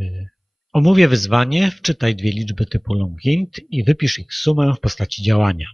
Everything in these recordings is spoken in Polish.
Y, Omówię wyzwanie, wczytaj dwie liczby typu long int i wypisz ich sumę w postaci działania.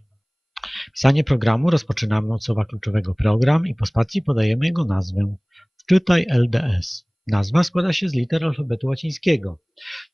Pisanie programu rozpoczynamy od słowa kluczowego program i po spacji podajemy jego nazwę. Wczytaj LDS. Nazwa składa się z liter alfabetu łacińskiego.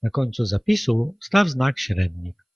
Na końcu zapisu staw znak średnik.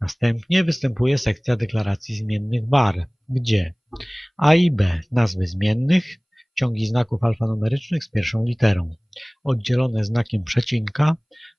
Następnie występuje sekcja deklaracji zmiennych var, gdzie a i b nazwy zmiennych, ciągi znaków alfanumerycznych z pierwszą literą, oddzielone znakiem przecinka,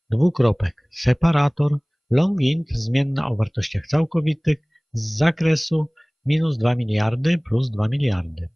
dwukropek, separator, long int zmienna o wartościach całkowitych z zakresu minus 2 miliardy plus 2 miliardy.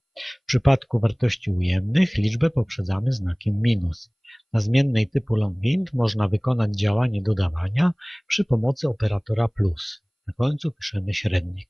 W przypadku wartości ujemnych liczbę poprzedzamy znakiem minus. Na zmiennej typu longint można wykonać działanie dodawania przy pomocy operatora plus. Na końcu piszemy średnik.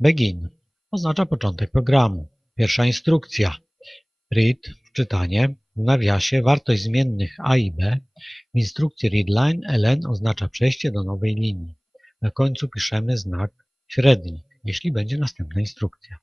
Begin oznacza początek programu. Pierwsza instrukcja. Read, wczytanie, w nawiasie wartość zmiennych a i b. W instrukcji readline ln oznacza przejście do nowej linii. Na końcu piszemy znak średnik, jeśli będzie następna instrukcja.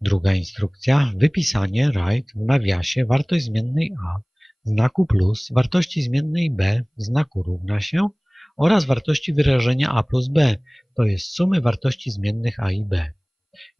Druga instrukcja. Wypisanie write w nawiasie wartość zmiennej a znaku plus, wartości zmiennej b znaku równa się oraz wartości wyrażenia a plus b, to jest sumy wartości zmiennych a i b.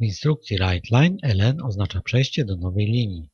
W instrukcji WriteLine ln oznacza przejście do nowej linii.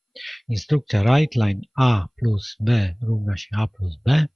Instrukcja WriteLine a plus b równa się a plus b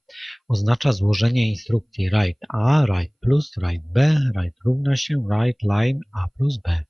oznacza złożenie instrukcji write a, write plus, write b, write równa się WriteLine a plus b.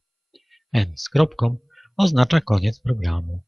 n z kropką oznacza koniec programu.